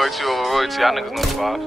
Loyalty over royalty, y'all niggas know the vibes.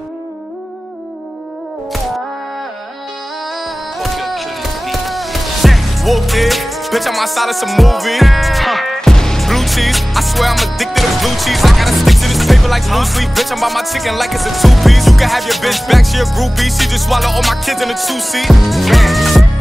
Whoopty, bitch, I'm outside of some movie. Blue cheese, I swear I'm addicted to blue cheese. I gotta stick to this paper like blue sleep. Bitch, I'm by my chicken like it's a two piece. You can have your bitch back, she a groupie. She just swallow all my kids in a two seat.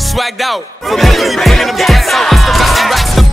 Swagged out, from we bringing them gas out.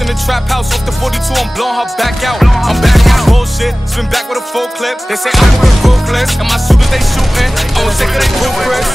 In the trap house. Off the 42, I'm blowing her back out. I'm back my bullshit, spin back with a full clip. They say I'm moving ruthless, and my shooters they shooting. I'm sick of they ruthless.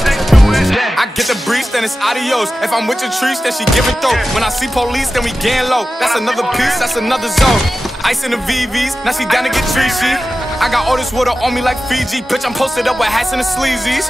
I get the breeze, then it's adios. If I'm with your trees, then she giving throat. When I see police, then we gang low. That's another piece, that's another zone. Ice in the VVs, now she down to get treachy. I got all this water on me like Fiji. Bitch, I'm posted up with hats and the sleazies.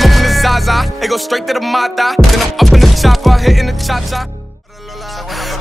Smoking the Zaza, it go straight to the Mata. Then I'm up in the chopper, hitting the cha cha.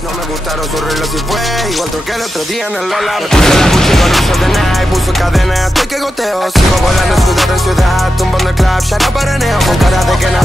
No me gustaron sus relojes y fue igual que el otro día en el Lola Me puse la Gucci con un de Nike, puso cadena, estoy que goteo Sigo volando ciudad en ciudad, tumbando el club, ya no paraneo. Con cara de que nada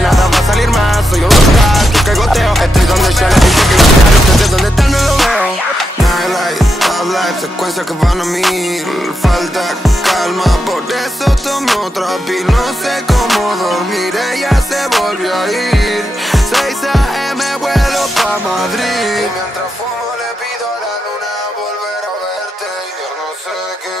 secuencias que van a mí Falta calma, por eso tomo otra pil No sé cómo dormir, ella se volvió a ir. 6 a.m. vuelo pa' Madrid. Y mientras fumo le pido a la luna volver a verte. Y Yo no sé qué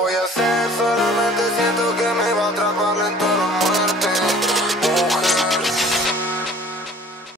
voy a hacer solamente si